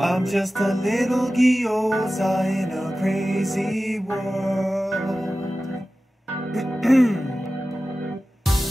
I'm just a little gyoza in a crazy world.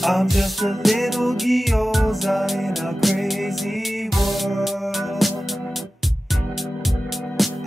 I'm just a little gyoza in a crazy world.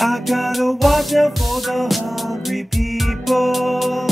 I gotta watch out for the hungry people.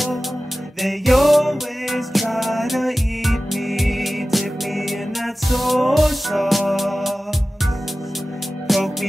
They always try to eat me, dip me in that sauce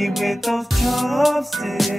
with those chopsticks.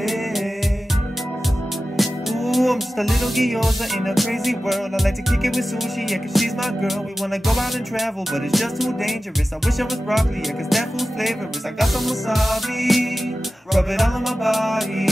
Ooh, I'm just a little gyoza in a crazy world. I like to kick it with sushi, yeah, cause she's my girl. We wanna go out and travel, but it's just too dangerous. I wish I was broccoli, yeah, cause that food's flavorous. I got some wasabi, rub it all on my body.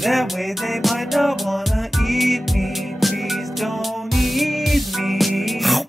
That way they might not wanna eat me. Please don't eat me.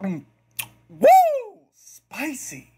Mm. Woo! Spicy.